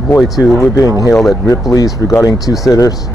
Boy 2, we're being hailed at Ripley's regarding two sitters.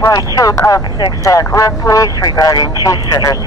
Boy 2, Code 6 at Ripley's regarding two sitters.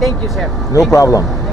Thank you, sir. No problem.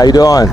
How you doing?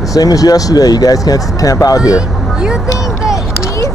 The same as yesterday. You guys can't camp out here. You think that he's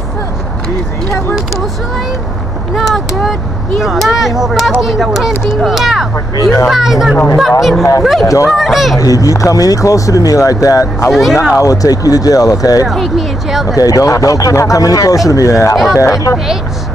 that we're socializing? No, dude. He's No, not came over and told me fucking that we're- pimping me uh, out. You guys are fucking Don't. retarded. If you come any closer to me like that, I will not. I will take you to jail. Okay. Take me to jail. then. Okay. Don't don't don't come any closer to me now. Okay.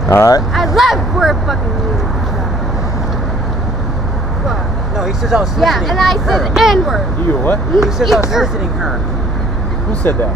All right. I love where fucking you. No, he says I was Yeah, and I said her. N word. You what? He says I was soliciting her. Who said that?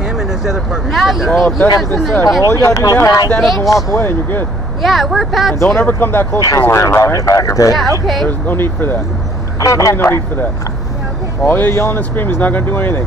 Him and his other partner Now said you that. Well, if think you that's have what they something said, against all you gotta do me. now is stand up and Bitch. walk away and you're good. Yeah, we're about And don't to. ever come that close to us Don't worry, again, Roger alright? back Okay. Yeah, okay. There's no need for that. There's really no need for that. Yeah, okay. All your yelling and screaming is not gonna do anything.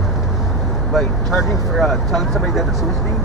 But charging for uh, telling somebody that they're soliciting?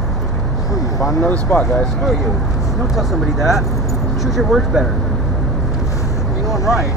Screw you. Find another spot, guys. Screw you. Don't tell somebody that. Choose your words better. You know I'm right.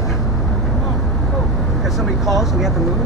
If somebody calls and we have to move,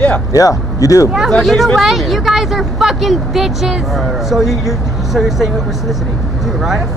Yeah. Yeah, you do. Yeah, It's well, you actually know what? You guys are fucking bitches. All right, all right. so you, you so you're saying we're soliciting too, right?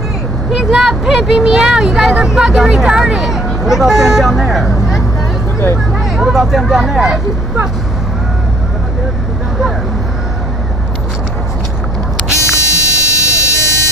He's not pimping me out. You guys are fucking Down there. retarded. What about them down there? okay. What about them down there? Fuck. What about them down there?